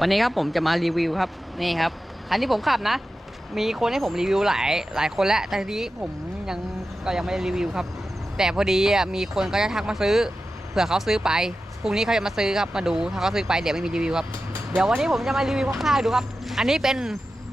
วันนี้ครับผมจะมารีวิวครับนี่ครับคันที่ผมขับนะ มีคนให้ผมรีวิวหลายหลายคนแล้วแต่ทีนี้ผมยังก็ยังไม่ได้รีวิวครับ แต่พอดีอะมีคนก็จะทักมาซื้อเผื่อเขาซื้อไปพรุ่งนี้เขาจะมาซื้อครับมาดูถ้าเขาซื้อไปเดี๋ยวไม่มีรีวิวครับเดี๋ยววันนี้ผมจะมารีวิวคร่าวๆดูครับ อันนี้เป็น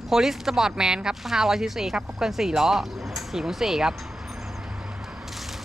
Police Sportman ครับ500 cc ครับขับเคลื่อน4ล้อ4คูณ4ครับ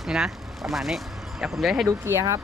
นี่นะประมาณนี้เดี๋ยวผมจะให้ดูเกียร์ครับ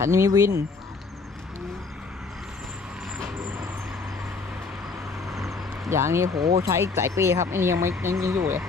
อันนี้มีวิน อย่างนี้โหใช้อีกหลายปีครับ อันนี้ยังไม่ยังยังอยู่เลย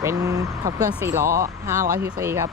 เป็นขับเคลื่อน4ล้อ500 cc ครับ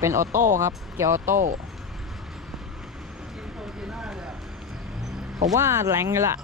เป็นออโต้ครับ เกียร์ออโต้ ผมว่าแรงเลยละ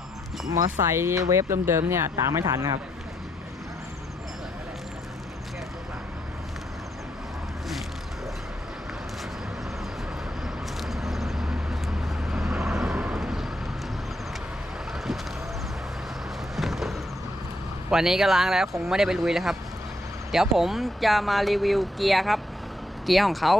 มาใส่เวฟเดิมๆเนี่ย ตามไม่ทันครับ วันนี้ก็ล้างแล้วคงไม่ได้ไปลุยแล้วครับ เดี๋ยวผมจะมารีวิวเกียร์ครับ เกียร์ของเขา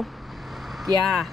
เกียร์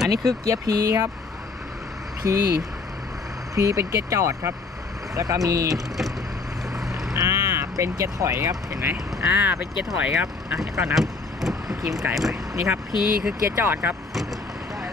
อันนี้คือเกียร์ P ครับ P P เป็นเกียร์จอดครับ แล้วก็มี R เป็นเกียร์ถอยครับเห็นไหม R เป็นเกียร์ถอยครับอะเดี๋ยวก่อนนะครับคิมไก่ไปนี่ครับ P คือเกียร์จอดครับ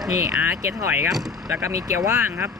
นี่ R เกียร์ถอยครับ แล้วก็มีเกียร์ว่างครับ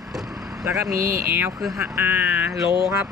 แล้วก็มี L คือ R low ครับ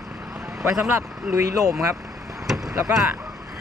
ไว้สำหรับลุยโลมครับ แล้วก็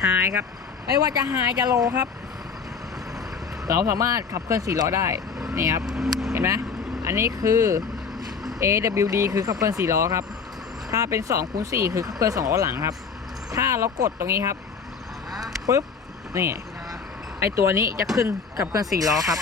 ไฮครับ ไม่ว่าจะไฮจะโลครับ เราสามารถขับเคลื่อนสี่ล้อได้นี่ครับเห็นไหมอันนี้คือ AWD คือขับเคลื่อนสี่ล้อครับ ถ้าเป็น2คูณ4คือขับเคลื่อนสองล้อหลังครับ ถ้าเรากดตรงนี้ครับปุ๊บนี่ไอตัวนี้จะขึ้นขับเคลื่อนสี่ล้อครับ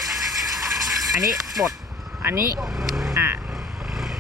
อันนี้บดอันนี้ อะ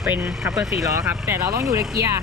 เป็นขับเคลื่อนสี่ล้อครับ แต่เราต้องอยู่ในเกียร์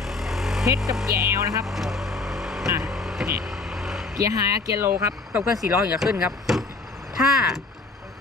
เฮดกับเกียร์ L นะครับ อะนี่เกียร์ไฮกับเกียร์โลครับขับเคลื่อนสี่ล้อถึงจะขึ้นครับ ถ้า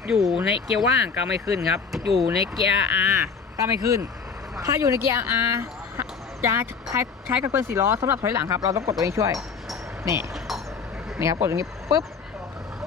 อยู่ในเกียร์ว่างก็ไม่ขึ้นครับ อยู่ในเกียร์ R ก็ไม่ขึ้น ถ้าอยู่ในเกียร์ R จะใช้ใช้กับเคลื่อนสี่ล้อสำหรับถอยหลังครับ เราต้องกดตัวนี้ช่วย นี่ นี่ครับกดตรงนี้ปุ๊บ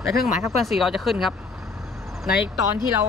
แล้วเครื่องหมายขับเคลื่อนสี่ล้อจะขึ้นครับ ในตอนที่เรา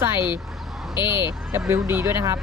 ใส่ A W D ด้วยนะครับ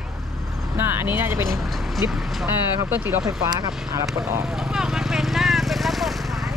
น่า อันนี้น่าจะเป็น ดิฟเอ่อขับเคลื่อนสี่ล้อไฟฟ้าครับอ่าเรากดออกบอกมันเป็นหน้าเป็นระบบขาย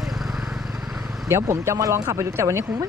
เดี๋ยวผมจะมาลองขับไปดูแต่วันนี้คงไม่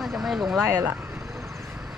น่าจะไม่ลงไล่แล้วล่ะ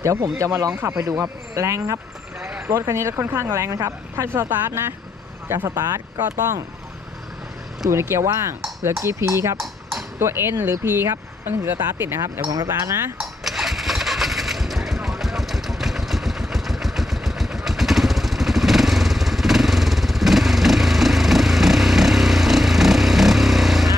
เดี๋ยวผมจะมาลองขับไปดูครับ แรงครับ รถคันนี้ค่อนข้างแรงนะครับ ถ้าสตาร์ทนะ จะสตาร์ทก็ต้องอยู่ในเกียร์ว่าง เหรือกียร์ P ครับ ตัว N หรือ P ครับ มันถึงสตาร์ทติดนะครับ เดี๋ยวผมสตาร์ทนะ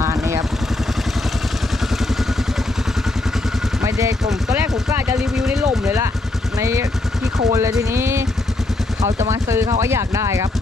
มาณนี้ครับ ไม่ได้ผมตอนแรกผมก็อาจจะรีวิวในลมเลยละ ในที่โคนเลยทีนี้ เขาจะมาซื้อเขาก็อยากได้ครับ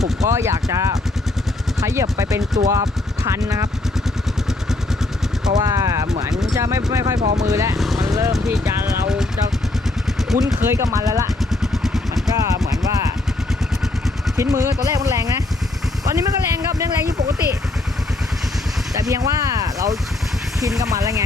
ผมก็อยากจะขยับไปเป็นตัวพันนะครับ เพราะว่าเหมือนจะไม่ไม่ค่อยพอมือแล้วมันเริ่มที่จะเราจะคุ้นเคยกับมันแล้วล่ะ มันก็เหมือนว่า ชิ้นมือตอนแรกมันแรงนะ ตอนนี้มันก็แรงครับยังแรงอยู่ปกติ แต่เพียงว่าเราชินกับมันแล้วไง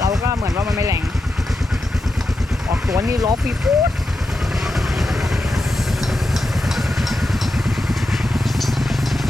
เราก็เหมือนว่ามันไม่แรง ออกตัวนี่ล้อปีพูด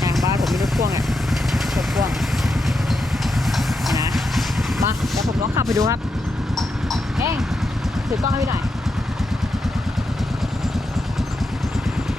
อะบ้านผมมีรถพ่วงอะรถพ่วงนะมาเดี๋ยวผมลองขับไปดูครับเอ้งถือกล้องให้พี่หน่อย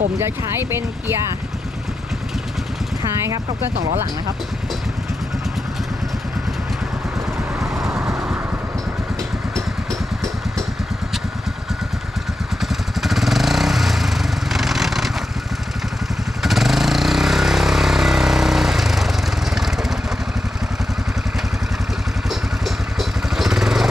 ผมจะใช้เป็นเกียร์ไฮครับขับเคลื่อนสองล้อหลังนะครับ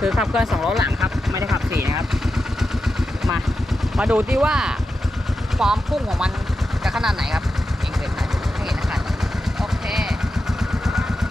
คือขับเคลื่อนสองล้อหลังครับ ไม่ได้ขับสี่นะครับ มา มาดูที่ว่าความพุ่งของมันจะขนาดไหนครับเองเห็นไหมเห็นนะครับโอเค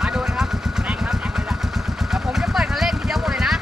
มาดูนะครับแรงครับแรงเลยล่ะเดี๋ยวผมจะเปิดคันเร่งทีเดียวหมดเลยนะ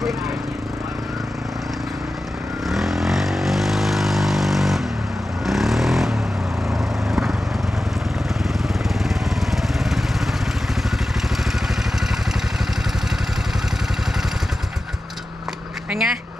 เป็นไงบ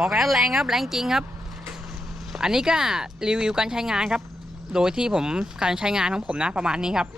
อกแล้วแรงครับ แรงจริงครับ อันนี้ก็รีวิวการใช้งานครับ โดยที่ผมการใช้งานของผมนะประมาณนี้ครับ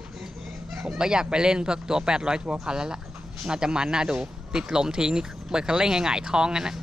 ผมก็อยากไปเล่นพวกตัว 800 ตัวพันแล้วล่ะ น่าจะมันน่าดู ติดลมทิ้งนี่เปิดคันเร่งให้หงายท้องกันนะ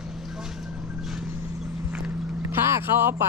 ถ้าเขาเอาไป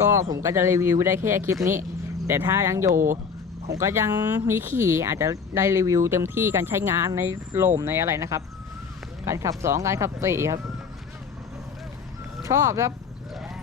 ก็ผมก็จะรีวิวได้แค่คลิปนี้ แต่ถ้ายังอยู่ผมก็ยังมีขี่อาจจะได้รีวิวเต็มที่การใช้งานในโลมในอะไรนะครับ การขับสองการขับสี่ครับ อบครับ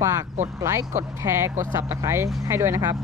ฝากกดไลค์กดแชร์กดสับตะไคร้ให้ด้วยนะครับ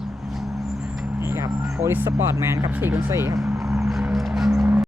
นี่ครับ Police Sport Man ครับ4คูณ4ครับ